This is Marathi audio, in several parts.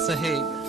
I said, hey,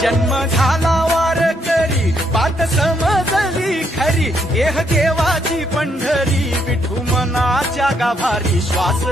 जन्म झाला वार करी बात समजली खरी. देह देवाची पंढरी विठू मनाच्या गाभारी. श्वास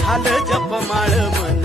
झालं जपमाळ मन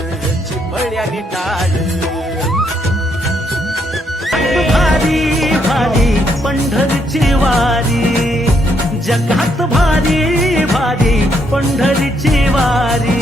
चिपळ्याने टाळ. भारी भारी पंढरीची वारी. जगात भारी भारी पंढरीची वारी.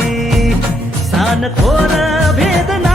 सान थोर भेदना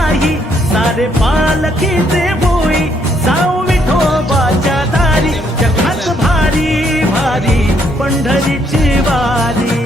सारे पालखीचे भोई जाऊ विठोबाच्या दारी जगात भारी भारी पंढरीची वारी.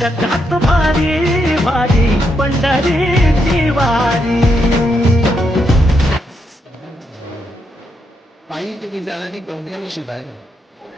जगात भारी भारी पंढरीची वारी. पायी तुम्ही जाणारी कोणत्याही शिवाय.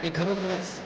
हे खरोखरच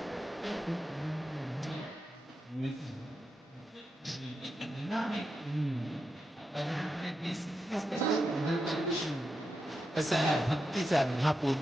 कसा भक्तीचा महापूर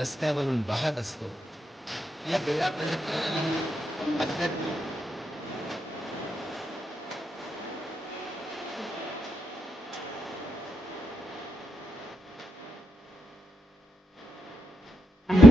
रस्त्यावरून बाहेर असतो या वेळापर्यंत